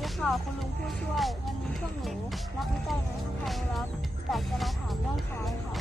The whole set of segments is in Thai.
ดีค่ะ คุณลุงผู้ช่วย วันนี้พวกหนูนักวิจัยในทางไทยรัฐอยากจะมาถามเรื่องช้างค่ะ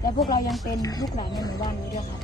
และพวกเรายังเป็นลูกหลานในหมู่บ้านนี้ด้วยครับ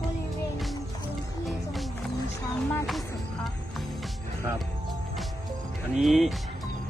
บริเวณพื้นที่ตรงไหนมีช้างมากที่สุดคะครับ อันนี้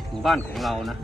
หมู่บ้านของเรานะ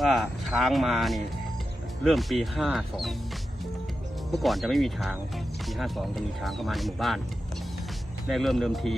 ว่าช้างมาเนี่ยเริ่มปีห้าสองเมื่อก่อนจะไม่มีช้างปีห้าสองจะมีช้างเข้ามาในหมู่บ้านแรกเริ่มเดิมที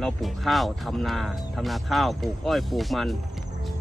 เราปลูกข้าวทำนาทำนาข้าวปลูกอ้อยปลูกมัน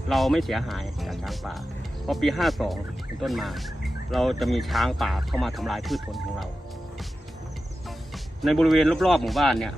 เราไม่เสียหายจากช้างป่าพอปีห้าสองเป็นต้นมา เราจะมีช้างป่าเข้ามาทำลายพืชผลของเรา ในบริเวณรอบๆหมู่บ้านเนี่ย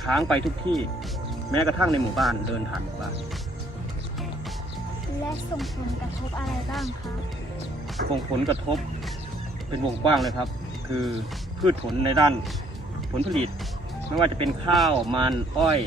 ช้างไปทุกที่แม้กระทั่งในหมู่บ้านเดินผ่านหมู่บ้านและส่งผลกระทบอะไรบ้างคะส่งผลกระทบเป็นวงกว้างเลยครับ คือพืชผลในด้านผลผลิต ไม่ว่าจะเป็นข้าวมันอ้อย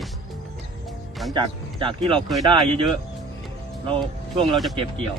หลังจากจากที่เราเคยได้เยอะๆเราช่วงเราจะเก็บเกี่ยว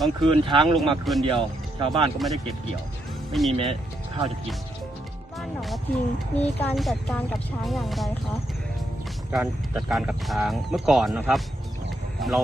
บางคืนช้างลงมาคืนเดียว ชาวบ้านก็ไม่ได้เก็บเกี่ยว ไม่มีแม้ข้าวจะกิน บ้านหนองกระทิงมีการจัดการกับช้างอย่างไรคะ การจัดการกับช้างเมื่อก่อนนะครับ เรา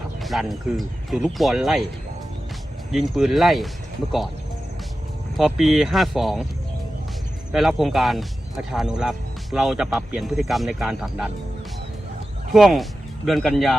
ผลักดันคือจุดลูกบอลไล่ ยิงปืนไล่เมื่อก่อน พอปี 52 ได้รับโครงการ ประชานุรักษ์ เราจะปรับเปลี่ยนพฤติกรรมในการผลักดัน ช่วงเดือนกันยา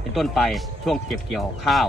เป็นต้นไปช่วงเก็บเกี่ยวข้าว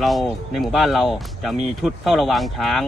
เราในหมู่บ้านเราจะมีชุดเฝ้าระวังช้าง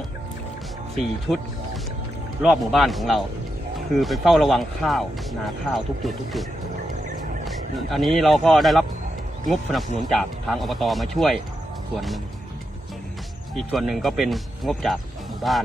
4 ชุด รอบหมู่บ้านของเรา คือไปเฝ้าระวังข้าวนาข้าวทุกจุดทุกจุด อันนี้เราก็ได้รับงบสนับสนุนจากทางอบตมาช่วยส่วนหนึ่ง อีกส่วนหนึ่งก็เป็นงบจากหมู่บ้าน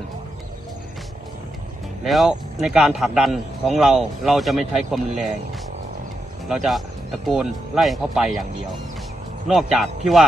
แล้วในการผลักดันของเราเราจะไม่ใช้ความรุนแรง เราจะตะโกนไล่เขาไปอย่างเดียว นอกจากที่ว่า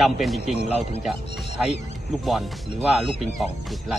จำเป็นจริง ๆ เราถึงจะใช้ลูกบอลหรือว่าลูกปิงปองจุดไล่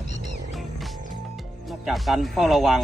นอกจากการเฝ้าระวัง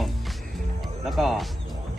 แล้วก็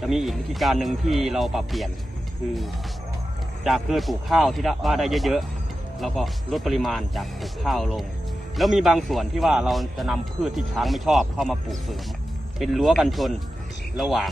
จะมีอีกวิธีการหนึ่งที่เราปรับเปลี่ยนคือ จากเคยปลูกข้าวที่ว่าได้เยอะๆเราก็ลดปริมาณจากปลูกข้าวลง แล้วมีบางส่วนที่ว่าเราจะนำพืชที่ช้างไม่ชอบเข้ามาปลูกเสริม เป็นรั้วกันชนระหว่าง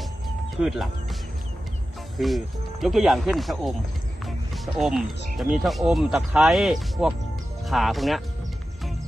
พืชหลัก คือยกตัวอย่างเช่นชะอมชะอมจะมีชะอมตะไคร้พวกขาพวกเนี้ย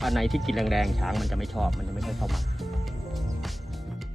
อันไหนที่กินแรงๆช้างมันจะไม่ชอบมันจะไม่ค่อยเข้ามา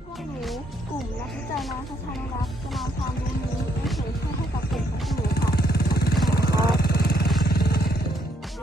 พวกหนูกลุ่มนักวิจัยน้องประชานุรักษ์จะนำความรู้นี้ไปเผยแพร่ให้กับกลุ่มของหนูค่ะข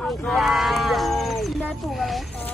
อบคุณค่ะได้ ปลูกอะไรคะ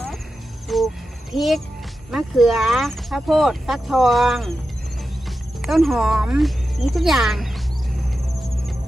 ปลูกพริก มะเขือ ข้าวโพด ฟักทอง ต้นหอมนี่ทุกอย่าง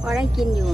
พอได้กินอยู่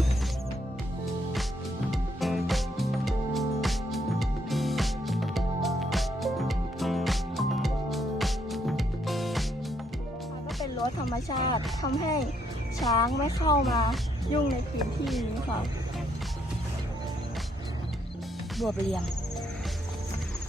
ก็เป็นรั้วธรรมชาติทำให้ช้างไม่เข้ามายุ่งในพื้นที่นี้ค่ะ บวบเรียง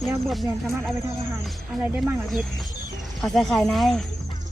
แล้วบวบเรียนสามารถเอาไปทำอาหาร อะไรได้บ้างเหรอพิษขอใส่ไข่ใน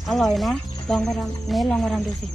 อร่อยนะ ลองไปทำเนสลองมาทำดูสิ